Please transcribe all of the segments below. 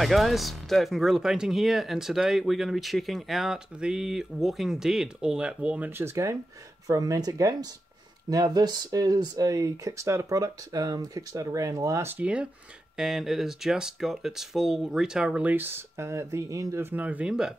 Hi guys, Dave from Gorilla Painting here, and today we're going to be checking out the Walking Dead All Out War Miniatures game from Mantic Games. Now this is a Kickstarter product, um, Kickstarter ran last year, and it has just got its full retail release uh, at the end of November.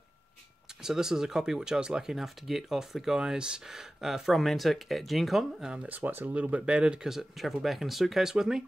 So this is a copy which I was lucky enough to get off the guys uh, from Mantic at Gen Con. Um, that's why it's a little bit battered because it travelled back in a suitcase with me.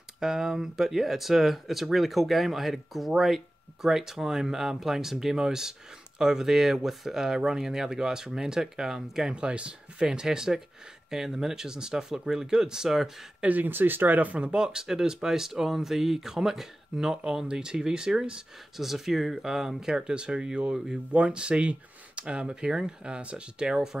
Um, but yeah, it's a it's a really cool game. I had a great great time um, playing some demos over there with uh, Ronnie and the other guys from Mantic. Um, gameplay's fantastic, and the miniatures and stuff look really good. So as you can see straight off from the box, it is based on the comic, not on the TV series. So there's a few um, characters who you you won't see um, appearing, uh, such as Daryl, for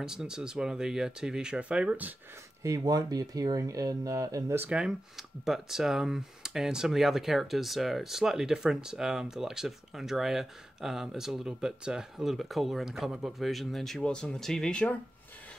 instance, is one of the uh, TV show favorites. He won't be appearing in uh, in this game, but um, and some of the other characters are slightly different. Um, the likes of Andrea um, is a little bit uh, a little bit cooler in the comic book version than she was in the TV show.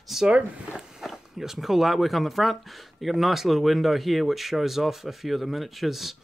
So you got some cool artwork on the front. You got a nice little window here which shows off a few of the miniatures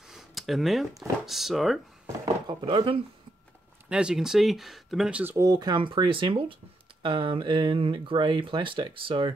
in there. So pop it open. As you can see, the miniatures all come pre-assembled um, in grey plastic. So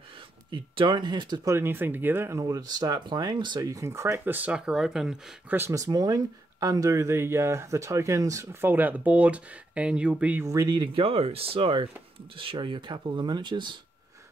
you don't have to put anything together in order to start playing, so you can crack this sucker open Christmas morning, undo the uh, the tokens, fold out the board, and you'll be ready to go. So, I'll just show you a couple of the miniatures.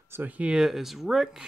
So here is Rick.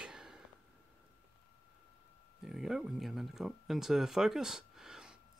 There we go, we can get him into, into focus.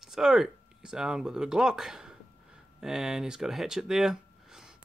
So, he's armed with a Glock, and he's got a hatchet there.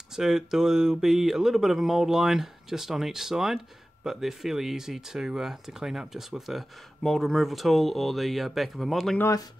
So there will be a little bit of a mould line just on each side, but they're fairly easy to uh, to clean up just with a mold removal tool or the uh, back of a modelling knife.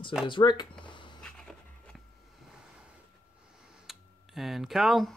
So there's Rick and Carl.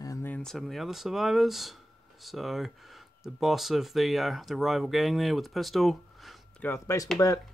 And then some of the other survivors. So the boss of the uh, the rival gang there with the pistol, the guy with the baseball bat,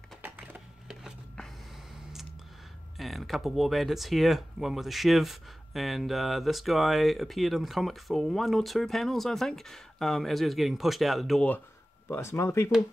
and a couple war bandits here, one with a shiv, and uh, this guy appeared in the comic for one or two panels, I think, um, as he was getting pushed out the door by some other people.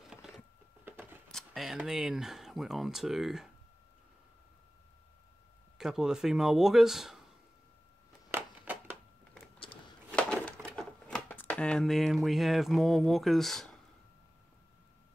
And then we're on to a couple of the female walkers. And then we have more walkers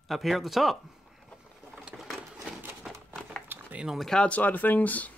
up here at the top. Then on the card side of things,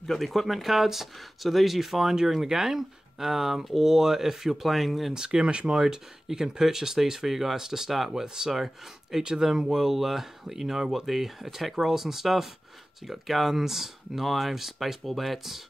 We've got the equipment cards. So these you find during the game. Um, or if you're playing in skirmish mode, you can purchase these for you guys to start with. So each of them will uh, let you know what the attack rolls and stuff. So you've got guns, knives, baseball bats,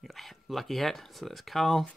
you got lucky hat, so that's Carl,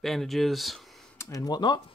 bandages, and whatnot.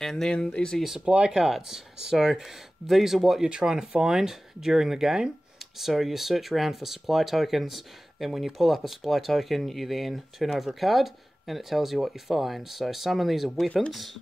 And then these are your supply cards. So these are what you're trying to find during the game. So you search around for supply tokens, and when you pull up a supply token, you then turn over a card, and it tells you what you find. So some of these are weapons.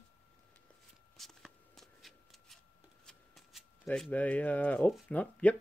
They, they uh, oh, no, yep.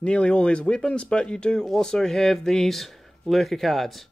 Nearly all these weapons, but you do also have these lurker cards.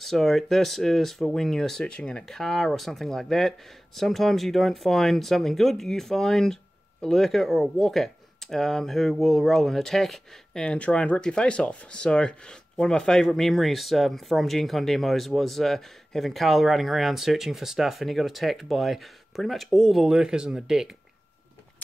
So this is for when you're searching in a car or something like that. Sometimes you don't find something good, you find a lurker or a walker um, who will roll an attack and try and rip your face off. So one of my favourite memories um, from Gen Con demos was uh, having Carl running around searching for stuff and he got attacked by pretty much all the lurkers in the deck,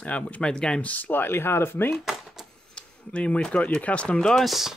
um, which made the game slightly harder for me. Then we've got your custom dice.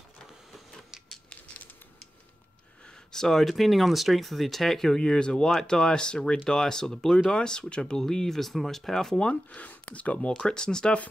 So depending on the strength of the attack, you'll use a white dice, a red dice, or the blue dice, which I believe is the most powerful one. It's got more crits and stuff.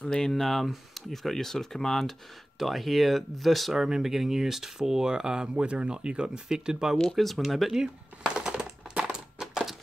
Then um, you've got your sort of command die here. This I remember getting used for um, whether or not you got infected by walkers when they bit you.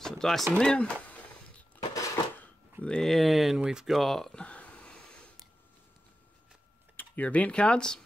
So dice in there. Then we've got your event cards.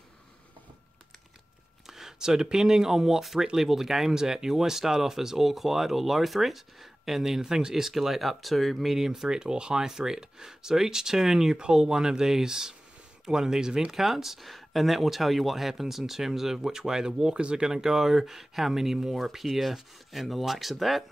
So depending on what threat level the game's at, you always start off as all quiet or low threat and then things escalate up to medium threat or high threat. So each turn you pull one of these one of these event cards and that will tell you what happens in terms of which way the walkers are going to go, how many more appear and the likes of that.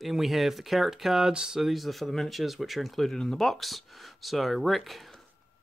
Then we have the character cards. So these are for the miniatures which are included in the box. So Rick,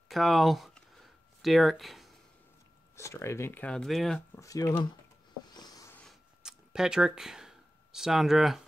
Carl, Derek, stray event card there, a few of them. Patrick, Sandra,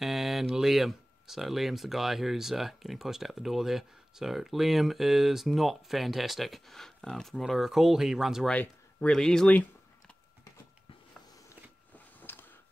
and Liam. So Liam's the guy who's uh, getting pushed out the door there. So Liam is not fantastic. Uh, from what I recall, he runs away really easily.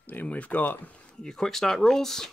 Then we've got your quick start rules.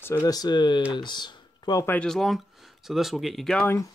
So this is 12 pages long. So this will get you going.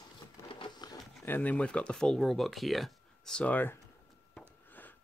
And then we've got the full rulebook here. So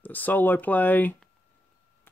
the solo play,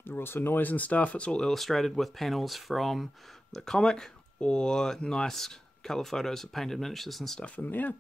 the rules for noise and stuff. It's all illustrated with panels from the comic or nice color photos of painted miniatures and stuff in there.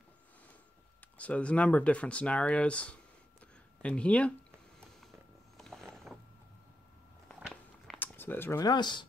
So there's a number of different scenarios in here. So that's really nice.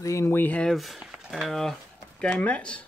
Then we have our game mat.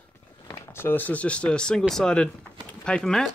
So this is just a single-sided paper mat.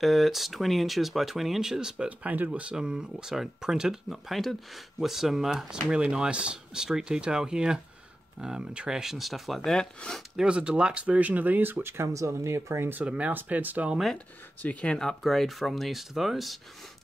It's 20 inches by 20 inches, but it's painted with some, sorry, printed, not painted, with some uh, some really nice street detail here um, and trash and stuff like that. There is a deluxe version of these, which comes on a neoprene sort of mouse pad style mat, so you can upgrade from these to those.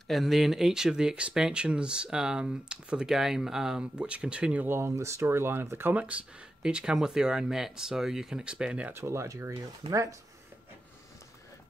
And then each of the expansions um, for the game, um, which continue along the storyline of the comics, each come with their own mat, so you can expand out to a large area of mat.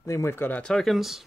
Then we've got our tokens.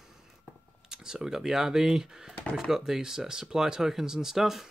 So we've got the RV, we've got these uh, supply tokens and stuff.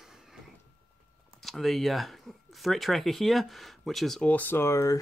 The uh, threat tracker here, which is also,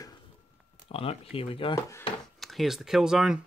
oh no, here we go. Here's the kill zone.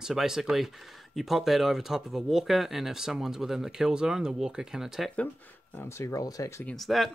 So basically, you pop that over top of a walker, and if someone's within the kill zone, the walker can attack them. Um, so you roll attacks against that.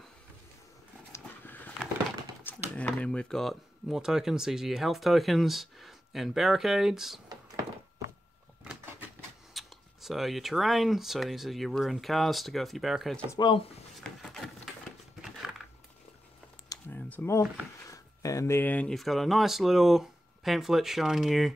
And then we've got more tokens. These are your health tokens and barricades. So your terrain, so these are your ruined cars to go with your barricades as well. and some more. And then you've got a nice little pamphlet showing you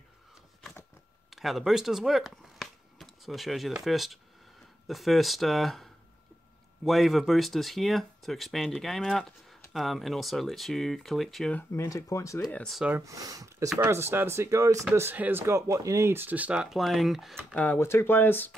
how the boosters work. So it shows you the first, the first uh, wave of boosters here to expand your game out. Um, and also lets you collect your Mantic points there. So as far as the starter set goes, this has got what you need to start playing uh, with two players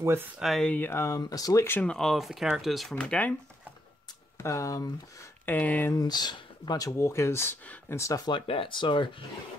with a, um, a, selection of the characters from the game. Um, and a bunch of walkers and stuff like that. So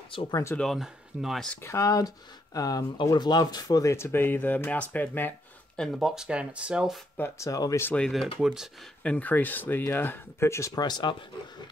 it's all printed on nice card. Um, I would have loved for there to be the mousepad mat in the box game itself, but uh, obviously that would increase the, uh, purchase price up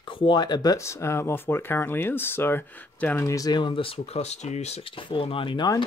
quite a bit uh, off what it currently is. So down in New Zealand, this will cost you $64.99,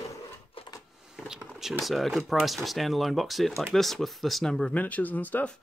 which is a good price for a standalone box set like this with this number of miniatures and stuff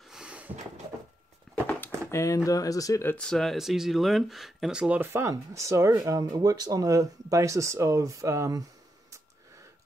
and uh, as I said, it's uh, it's easy to learn and it's a lot of fun. So um, it works on a basis of um,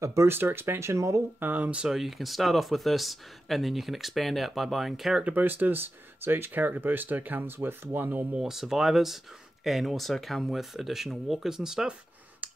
a booster expansion model. Um, so you can start off with this, and then you can expand out by buying character boosters. So each character booster comes with one or more survivors, and also come with additional walkers and stuff.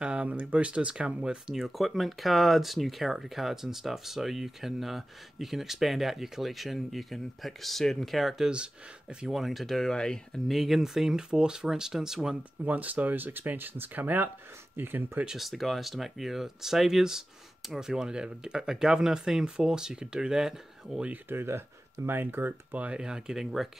Um, and the boosters come with new equipment cards, new character cards, and stuff. So you can uh, you can expand out your collection. You can pick certain characters if you're wanting to do a, a Negan themed force, for instance. When, once those expansions come out, you can purchase the guys to make your saviors. Or if you wanted to have a, a governor themed force, you could do that. Or you could do the the main group by uh, getting Rick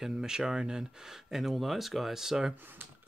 and Michonne and and all those guys. So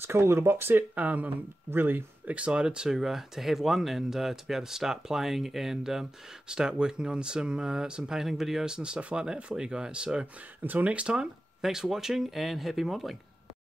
it's a cool little box set. Um, I'm really excited to uh, to have one and uh, to be able to start playing and um, start working on some uh, some painting videos and stuff like that for you guys. So until next time, thanks for watching and happy modelling.